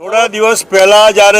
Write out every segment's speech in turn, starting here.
થોડા દિવસ પહેલા જ્યારે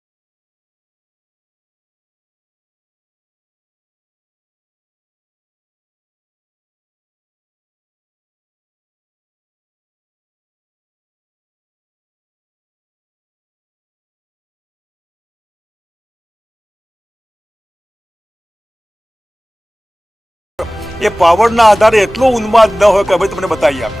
એ પાવરના આધારે એટલો ઉન્માદ ન હોય કે અમે તમને બતાવી આપે.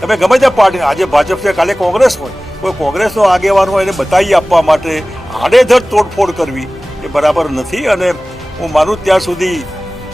તમે ગમે તે પાર્ટી, આજે ભાજપ છે, કાલે કોંગ્રેસ હોય, કોઈ કોંગ્રેસનો આગેવાન હોય એને બતાવી આપવા માટે આડેધડ તોડફોડ કરવી એ બરાબર નથી અને હું માનું ત્યાં સુધી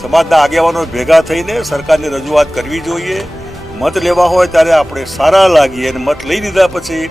સમાજના આગેવાનો ભેગા થઈને સરકારની રજૂઆત કરવી જોઈએ, મત લેવા હોય ત્યારે આપણે સારા લાગીએ અને મત લઈ લીધા પછી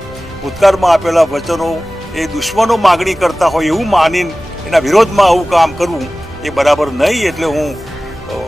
ભૂતકાળમાં આપેલા વચનો એ દુશ્મનો માગણી કરતા હોય એવું માનીને એના વિરોધમાં આવું કામ કરવું એ બરાબર નહીં એટલે હું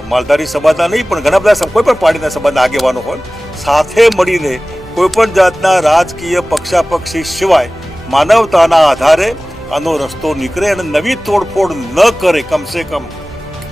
માલધારી સમાજના નહીં, પણ ઘણા બધા કોઈ પણ પાર્ટીના સમાજના આગેવાનો હોય, સાથે મળીને કોઈ પણ જાતના રાજકીય પક્ષાપક્ષી સિવાય માનવતાના આધારે આનો રસ્તો નીકળે અને નવી તોડફોડ ન કરે, કમસે કમ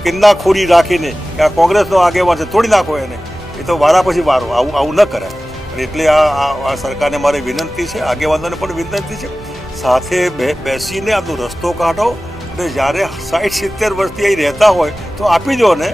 કિન્નાખોરી રાખીને, કે આ કોંગ્રેસનો આગેવાન છે, તોડી નાખો એને. એ તો વારા પછી વારો, આવું આવું ન કરાય એટલે આ, આ- સરકારને મારી વિનંતી છે, આગેવાનોને પણ વિનંતી છે, સાથે બેસીને આનો રસ્તો કાઢો અને જ્યારે સાઠ સિત્તેર વર્ષથી અહીં રહેતા હોય, તો આપી દો ને.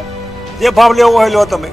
જે ભાવ લેવો હોય લો તમે.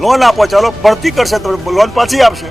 લોન આપો, ચાલો ભરતી કરશે તમે લોન પાછી આપશે.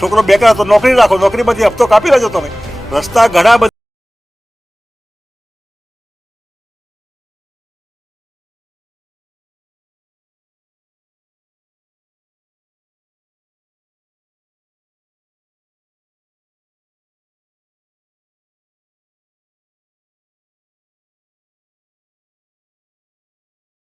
છોકરો બેકાર તો નોકરી રાખો, નોકરીમાંથી હપ્તો કાપી લેજો તમે. રસ્તા ઘણા બધા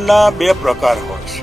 ના બે પ્રકાર હોય છે.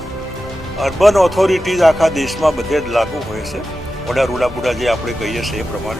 અર્બન ઓથોરિટીઝ આખા દેશમાં બધે જ લાગુ હોય છે. મોડા રૂડા બુડા જે આપણે કહીએ છીએ એ પ્રમાણે.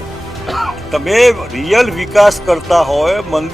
તમે રિયલ વિકાસ કરતા હોય, મંદિર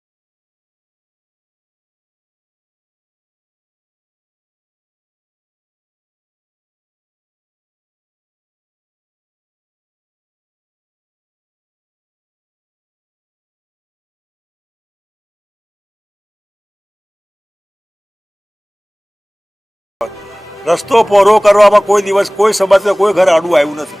રસ્તો પહોળો કરવામાં કોઈ દિવસ કોઈ સમાજમાં કોઈ ઘર આડું આવ્યું નથી.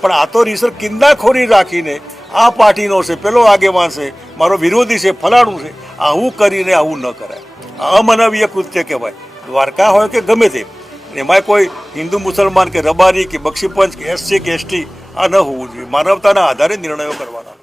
પણ આ તો રીસર કિંદાખોરી રાખીને આ પાર્ટીનો છે, પેલો આગેવાન છે, મારો વિરોધી છે, ફલાણું છે, આવું કરીને આવું ન કરાય. અમાનવીય કૃત્ય કહેવાય. દ્વારકા હોય કે ગમે તે એમાં કોઈ હિન્દુ, મુસલમાન કે રબારી કે બક્ષીપંચ કે એસસી કે એસટી, આ ન હોવું જોઈએ. માનવતાના આધારે નિર્ણયો કરવાના.